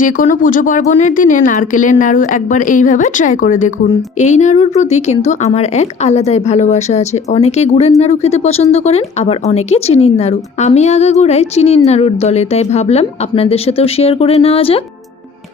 যে কোনো পুজো পার্বণের দিনে নারকেলের নাড়ু একবার এইভাবে ট্রাই করে দেখুন। এই নাড়ুর প্রতি কিন্তু আমার এক আলাদাই ভালোবাসা আছে। অনেকে গুড়ের নাড়ু খেতে পছন্দ করেন, আবার অনেকে চিনির নাড়ু। আমি আগাগোড়াই চিনির নাড়ুর দলে, তাই ভাবলাম আপনাদের সাথেও শেয়ার করে নেওয়া যাক।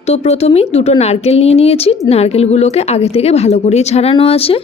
তো প্রথমেই দুটো নারকেল নিয়ে নিয়েছি। নারকেলগুলোকে আগে থেকে ভালো করেই ছাড়ানো আছে।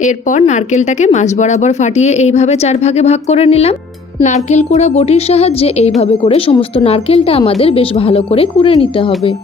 এরপর নারকেলটাকে মাছ বরাবর ফাটিয়ে এইভাবে চার ভাগে ভাগ করে নিলাম। নারকেল কোড়া বটির সাহায্যে এইভাবে করে সমস্ত নারকেলটা আমাদের বেশ ভালো করে কুড়ে নিতে হবে।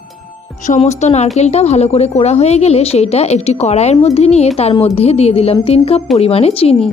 সমস্ত নারকেলটা ভালো করে কোড়া হয়ে গেলে সেইটা একটি কড়াইয়ের মধ্যে নিয়ে তার মধ্যে দিয়ে দিলাম তিন কাপ পরিমাণে চিনি।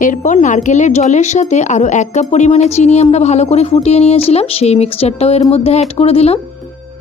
এরপর নারকেলের জলের সাথে আরও এক কাপ পরিমাণে চিনি আমরা ভালো করে ফুটিয়ে নিয়েছিলাম, সেই মিক্সচারটাও এর মধ্যে অ্যাড করে দিলাম।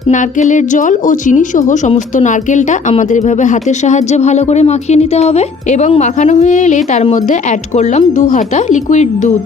নারকেলের জল ও চিনি সহ সমস্ত নারকেলটা আমাদের এভাবে হাতের সাহায্যে ভালো করে মাখিয়ে নিতে হবে এবং মাখানো হয়ে এলে তার মধ্যে অ্যাড করলাম দু হাতা লিকুইড দুধ।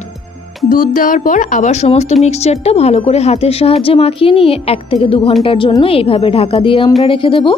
দুধ দেওয়ার পর আবার সমস্ত মিক্সচারটা ভালো করে হাতের সাহায্যে মাখিয়ে নিয়ে এক থেকে দু ঘণ্টার জন্য এইভাবে ঢাকা দিয়ে আমরা রেখে দেব।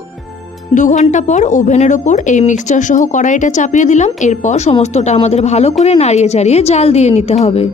দু ঘণ্টা পর ওভেনের ওপর এই মিক্সচার সহ কড়াইটা চাপিয়ে দিলাম। এরপর সমস্তটা আমাদের ভালো করে নাড়িয়ে চাড়িয়ে জাল দিয়ে নিতে হবে।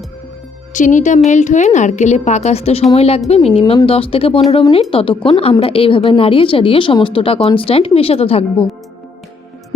চিনিটা মেল্ট হয়ে নারকেলে পাক আসতে সময় লাগবে মিনিমাম দশ থেকে পনেরো মিনিট। ততক্ষণ আমরা এইভাবে নাড়িয়ে চাড়িয়ে সমস্তটা কনস্ট্যান্ট মেশাতে থাকব।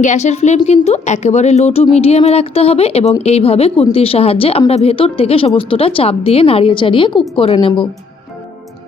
গ্যাসের ফ্লেম কিন্তু একেবারে লো টু মিডিয়ামে রাখতে হবে এবং এইভাবে খুন্তির সাহায্যে আমরা ভেতর থেকে সমস্তটা চাপ দিয়ে নাড়িয়ে চাড়িয়ে কুক করে নেব।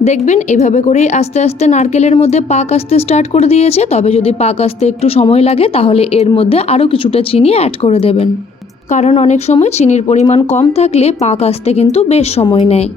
দেখবেন এভাবে করেই আস্তে আস্তে নারকেলের মধ্যে পাক আসতে স্টার্ট করে দিয়েছে। তবে যদি পাক আসতে একটু সময় লাগে, তাহলে এর মধ্যে আরও কিছুটা চিনি অ্যাড করে দেবেন। কারণ অনেক সময় চিনির পরিমাণ কম থাকলে পাক আসতে কিন্তু বেশ সময় নেয়।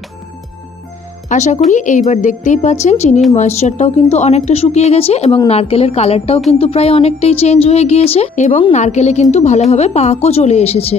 আশা করি এইবার দেখতেই পাচ্ছেন, চিনির ময়েশ্চারটাও কিন্তু অনেকটা শুকিয়ে গেছে এবং নারকেলের কালারটাও কিন্তু প্রায় অনেকটাই চেঞ্জ হয়ে গিয়েছে এবং নারকেলে কিন্তু ভালোভাবে পাকও চলে এসেছে।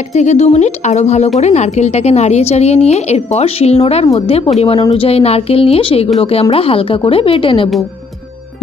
এক থেকে দু মিনিট আরও ভালো করে নারকেলটাকে নাড়িয়ে চাড়িয়ে নিয়ে, এরপর শিলনোড়ার মধ্যে পরিমাণ অনুযায়ী নারকেল নিয়ে সেইগুলোকে আমরা হালকা করে বেটে নেব।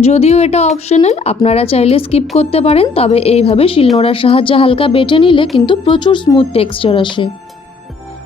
যদিও এটা অপশনাল আপনারা চাইলে স্কিপ করতে পারেন, তবে এইভাবে শিলনোড়ার সাহায্যে হালকা বেটে নিলে কিন্তু প্রচুর স্মুথ টেক্সচার আসে।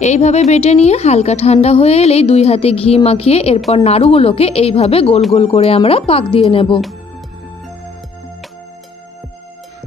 এইভাবে বেটে নিয়ে হালকা ঠান্ডা হয়ে এলেই দুই হাতে ঘি মাখিয়ে এরপর নাড়ুগুলোকে এইভাবে গোল গোল করে আমরা পাক দিয়ে নেব।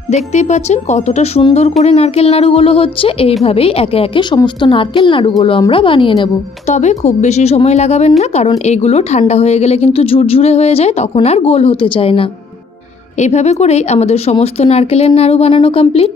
দেখতেই পাচ্ছেন কতটা সুন্দর করে নারকেল নাড়ুগুলো হচ্ছে। এইভাবেই একে একে সমস্ত নারকেল নাড়ুগুলো আমরা বানিয়ে নেব। তবে খুব বেশি সময় লাগাবেন না, কারণ এইগুলো ঠান্ডা হয়ে গেলে কিন্তু ঝুরঝুরে হয়ে যায়, তখন আর গোল হতে চায় না। এইভাবে করেই আমাদের সমস্ত নারকেলের নাড়ু বানানো কমপ্লিট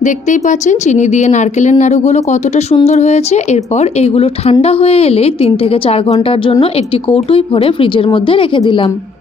দেখতেই পাচ্ছেন চিনি দিয়ে নারকেলের নাড়ুগুলো কতটা সুন্দর হয়েছে। এরপর এইগুলো ঠান্ডা হয়ে এলেই তিন থেকে চার ঘণ্টার জন্য একটি কৌটোই ভরে ফ্রিজের মধ্যে রেখে দিলাম।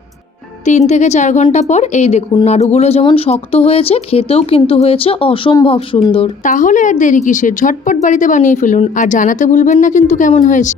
তিন থেকে চার ঘণ্টা পর, এই দেখুন, নাড়ুগুলো যেমন শক্ত হয়েছে, খেতেও কিন্তু হয়েছে অসম্ভব সুন্দর। তাহলে আর দেরি কিসের? ঝটপট বাড়িতে বানিয়ে ফেলুন, আর জানাতে ভুলবেন না কিন্তু কেমন হয়েছে।